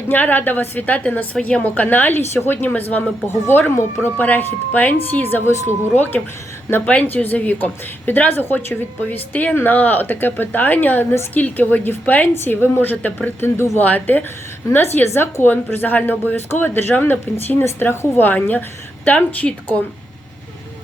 Дня рада вас вітати на своєму каналі. Сьогодні ми з вами поговоримо про перехід пенсії за вислугу років на пенсію за віком. Відразу хочу відповісти на таке питання: наскільки видів пенсії ви можете претендувати. У нас є закон про загальнообов'язкове державне пенсійне страхування. Там чітко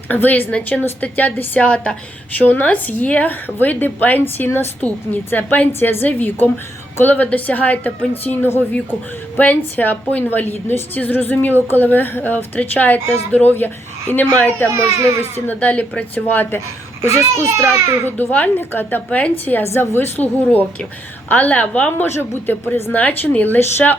Визначено стаття 10, що у нас є види пенсії наступні: це пенсія за віком, коли ви досягаєте пенсійного віку, пенсія по інвалідності, зрозуміло, коли ви е, втрачаєте здоров'я і не маєте можливості надалі працювати. У зв'язку з втратою годувальника та пенсія за вислугу років. Але вам може бути призначений лише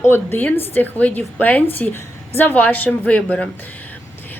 один з цих видів пенсії за вашим вибором.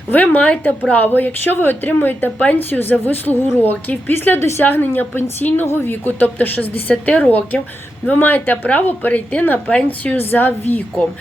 Ви маєте право, якщо ви отримуєте пенсію за вислугу років після досягнення пенсійного віку, тобто 60 років, ви маєте право перейти на пенсію за віком.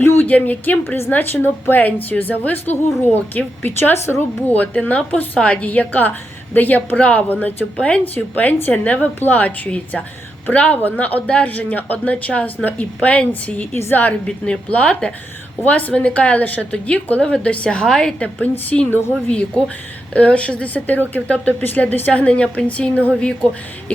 Людям, яким призначено пенсію за вислугу років під час роботи на посаді, яка дає право на цю пенсію, пенсія не виплачується. Право на одержання одночасно і пенсії, і заробітної плати у вас виникає лише тоді, коли ви досягаєте пенсійного віку е, 60 років, тобто після досягнення пенсійного віку, і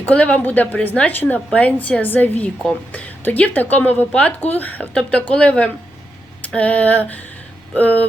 коли вам буде призначена пенсія за віком. Тоді в такому випадку, тобто, коли ви. Е, е,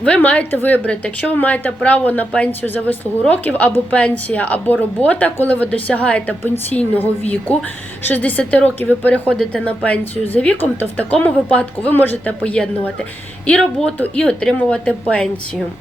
ви маєте вибрати, якщо ви маєте право на пенсію за вислугу років, або пенсія, або робота, коли ви досягаєте пенсійного віку 60 років і переходите на пенсію за віком, то в такому випадку ви можете поєднувати і роботу, і отримувати пенсію.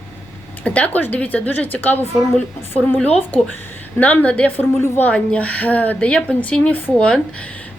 Також дивіться, дуже цікаву формуль- формульовку нам надає формулювання, е, дає пенсійний фонд,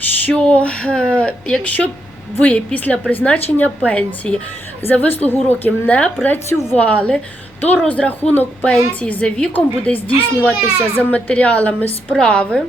що е, якщо ви після призначення пенсії за вислугу років не працювали, то розрахунок пенсії за віком буде здійснюватися за матеріалами справи.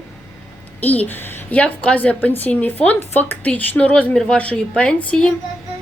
І, як вказує пенсійний фонд, фактично розмір вашої пенсії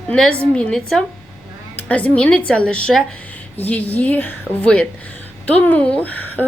не зміниться, а зміниться лише її вид. Тому, е,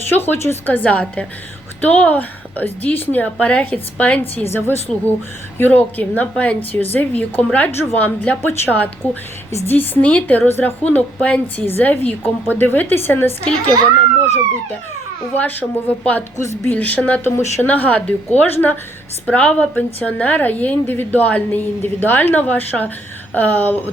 що хочу сказати, хто здійснює перехід з пенсії за вислугу років на пенсію за віком, раджу вам для початку здійснити розрахунок пенсії за віком, подивитися, наскільки вона може бути у вашому випадку збільшена, тому що нагадую, кожна справа пенсіонера є індивідуальна. Індивідуальна ваша е,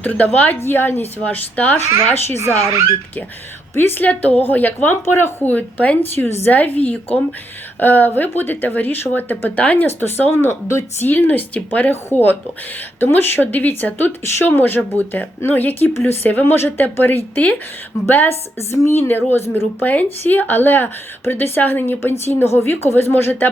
трудова діяльність, ваш стаж, ваші заробітки. Після того, як вам порахують пенсію за віком, е, ви будете вирішувати питання стосовно доцільності переходу. Тому що дивіться, тут що може бути? Ну, які плюси? Ви можете перейти без зміни розміру пенсії, але при досягненні пенсійного віку ви зможете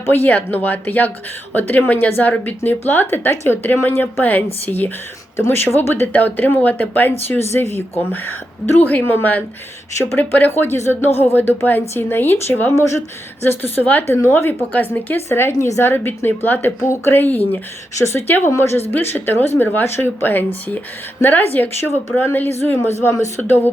поєднувати як отримання заробітної плати, так і отримання пенсії. Тому що ви будете отримувати пенсію за віком. Другий момент, що при переході з одного виду пенсії на інший вам можуть застосувати нові показники середньої заробітної плати по Україні, що суттєво може збільшити розмір вашої пенсії. Наразі, якщо ви проаналізуємо з вами судову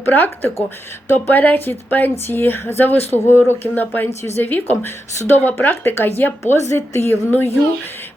практику, то перехід пенсії за вислугою років на пенсію за віком, судова практика є позитивною.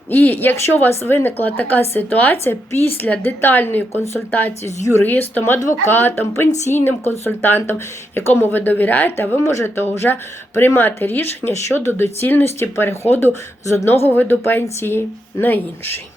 І якщо у вас виникла така ситуація після детальної консультації з юристом, адвокатом, пенсійним консультантом, якому ви довіряєте, ви можете вже приймати рішення щодо доцільності переходу з одного виду пенсії на інший.